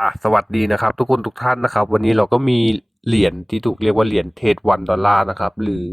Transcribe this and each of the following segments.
อะสวัสดีนะครับ ทุกคนทุกท่านนะครับ วันนี้เราก็มีเหรียญที่ถูกเรียกว่าเหรียญเทรดวันดอลลาร์นะครับ หรือ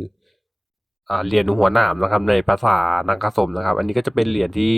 อ่าเหรียญหัวหนามนะครับ ในภาษานังคสมนะครับ อันนี้ก็จะเป็นเหรียญที่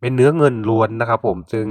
เป็นเนื้อเงินล้วนนะครับ ผมซึ่ง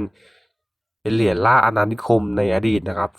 เป็นเหรียญล่าอาณานิคมในอดีตนะครับ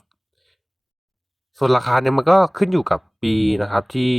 ส่วนราคาเนี่ยมันก็ขึ้นอยู่กับปีนะครับที่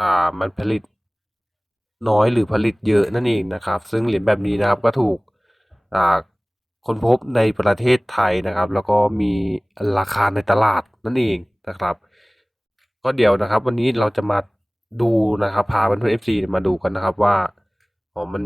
อ่ามันผลิตน้อยหรือผลิตเยอะนั่นเองนะครับ ซึ่งเหรียญแบบนี้นะครับก็ถูกอ่า ค้นพบในประเทศไทยนะครับ แล้วก็มีราคาในตลาดนั่นเองนะครับ ก็เดี๋ยวนะครับ วันนี้เราจะมาดูนะครับ พาเพื่อนๆ FC มาดูกันนะครับว่าอ๋อมัน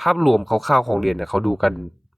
ภาพรวมคร่าวๆของเหรียญเนี่ยเขาดูกัน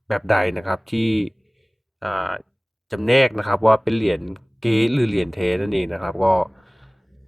แบบใดนะครับที่อ่าจำแนกนะครับว่าเป็นเหรียญเก๊หรือเหรียญเทนั่นเองนะครับ ก็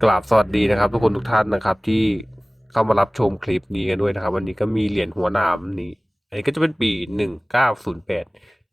กราบสวัสดีนะครับ ทุกคนทุกท่านนะครับที่เข้ามารับชมคลิปนี้กันด้วยนะครับ วันนี้ก็มีเหรียญหัวหนามนี้ อันนี้ก็จะเป็นปีหนึ่งเก้าศูนย์แปด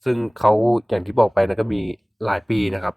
ซึ่งเขาอย่างที่บอกไปนะก็มีหลายปีนะครับ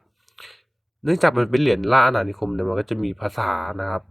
เนื่องจากมันเป็นเหรียญล่าอาณานิคมเนี่ยมันก็จะมีภาษานะครับ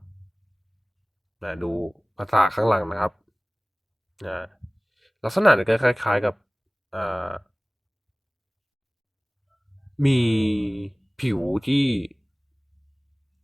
นะดูภาษาข้างหลังนะครับนะลักษณะเนี่ยก็คล้าย ๆกับอ่ามีผิวที่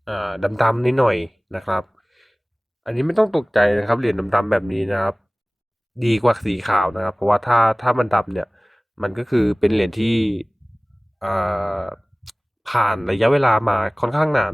อ่าดำๆนิดหน่อยนะครับ อันนี้ไม่ต้องตกใจนะครับเหรียญดำๆแบบนี้นะครับ ดีกว่าสีขาวนะครับ เพราะว่าถ้าถ้ามันดำเนี่ย มันก็คือเป็นเหรียญที่ผ่านระยะเวลามาค่อนข้างนาน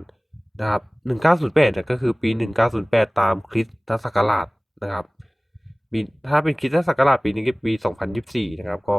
นะครับหนึ่งเนี่ยก็คือปีหนึ่งเก้าศูนย์แปดตามคริสตศักราชนะครับปีถ้าเป็นคริสตศักราชปีนี้ก็ปีสองพันยี่สิบสี่นะครับ ก็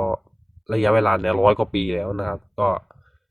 ระยะเวลาเนี่ยร้อยกว่าปีแล้วนะครับ ก็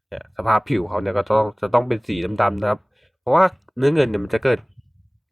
เนี่ยสภาพผิวเขาเนี่ยก็ต้องจะต้องเป็นสีดำๆนะครับ เพราะว่าเนื้อเงินเนี่ยมันจะเกิด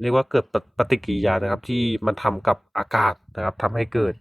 เรียกว่าเกิดปฏิกิริยานะครับ ที่มันทำกับอากาศนะครับทำให้เกิด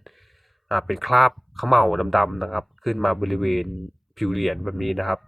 อ่าเป็นคราบขม่าดำๆนะครับ ขึ้นมาบริเวณผิวเหรียญแบบนี้นะครับ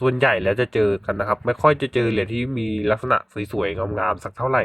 ส่วนใหญ่แล้วจะเจอกันนะครับ ไม่ค่อยจะเจอเหรียญที่มีลักษณะสวยๆงามๆสักเท่าไหร่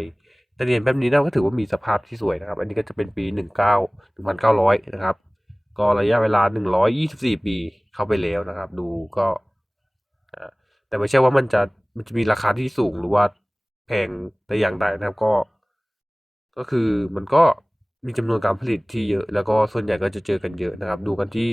แต่เหรียญแบบนี้นะก็ถือว่ามีสภาพที่สวยนะครับ อันนี้ก็จะเป็นปีหนึ่งเก้าหนึ่งพันเก้าร้อยนะครับ ก็ระยะเวลาหนึ่งร้อยยี่สิบสี่ปีเข้าไปแล้วนะครับ ดูก็อ่าแต่ไม่ใช่ว่ามันจะมันจะมีราคาที่สูงหรือว่า แพงแต่อย่างใดนะครับก็ ก็คือมันก็มีจำนวนการผลิตที่เยอะ แล้วก็ส่วนใหญ่ก็จะเจอกันเยอะนะครับ ดูกันที่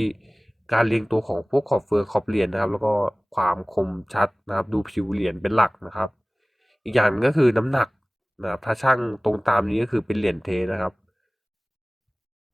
การเรียงตัวของพวกขอบเฟืองขอบเหรียญนะครับ แล้วก็ความคมชัดนะครับ ดูผิวเหรียญเป็นหลักนะครับ อีกอย่างหนึงก็คือน้ำหนักนะครับ ถ้าช่างตรงตามนี้ก็คือเป็นเหรียญเทนะครับ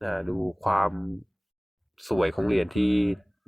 อ่าดูความสวยของเหรียญที่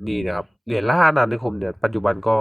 นี่นะครับเหรียญล่าอาณานิคมเนี่ยปัจจุบันก็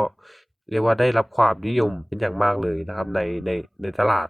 เรียกว่าได้รับความนิยมเป็นอย่างมากเลยนะครับ ในในในตลาด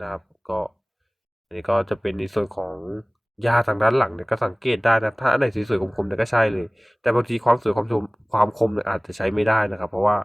นะครับ ก็อันนี้ก็จะเป็นในส่วนของยาทางด้านหลังเนี่ยก็สังเกตได้นะถ้าอันไหนสวยๆคมๆเนี่ยก็ใช่เลย แต่บางทีความสวยความชมความคมเนี่ยอาจจะใช้ไม่ได้นะครับ เพราะว่า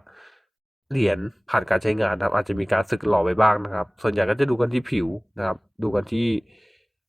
เหรียญผ่านการใช้งานนะครับ อาจจะมีการสึกหล่อไปบ้างนะครับ ส่วนใหญ่ก็จะดูกันที่ผิวนะครับ ดูกันที่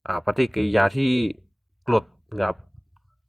อ่าปฏิกิริยาที่กรดนะครับ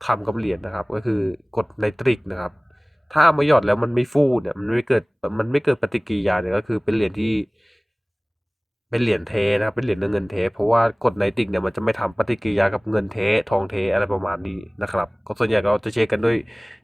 ทำกับเหรียญนะครับ ก็คือกรดไนตริกนะครับ ถ้าเอามาหยอดแล้วมันไม่ฟูเนี่ย มันไม่เกิดมันไม่เกิดปฏิกิริยาเนี่ยก็คือเป็นเหรียญที่เป็นเหรียญเทนะครับเป็นเหรียญเงินเท เพราะว่ากรดไนติกเนี่ยมันจะไม่ทำปฏิกิริยากับเงินเท ทองเทอะไรประมาณนี้นะครับ ก็ส่วนใหญ่ก็จะเช็คกันด้วย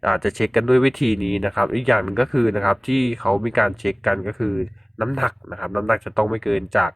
อาจจะเช็คกันด้วยวิธีนี้นะครับ อีกอย่างหนึ่งก็คือนะครับ ที่เขามีการเช็คกันก็คือน้ำหนักนะครับ น้ำหนักจะต้องไม่เกินจาก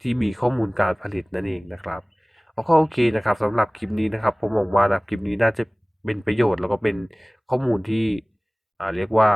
ที่มีข้อมูลการผลิตนั่นเองนะครับก็โอเคนะครับสำหรับคลิปนี้นะครับ ผมหวังว่านะคลิปนี้น่าจะเป็นประโยชน์แล้วก็เป็นข้อมูลที่ เรียกว่า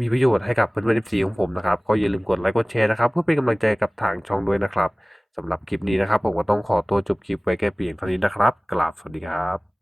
มีประโยชน์ให้กับเพื่อนๆ FC ของผมนะครับ ก็อย่าลืมกดไลค์กดแชร์นะครับ เพื่อเป็นกำลังใจกับทางช่องด้วยนะครับสำหรับคลิปนี้นะครับ ผมก็ต้องขอตัวจบคลิปไว้แค่เพียงเท่านี้นะครับกราบสวัสดีครับ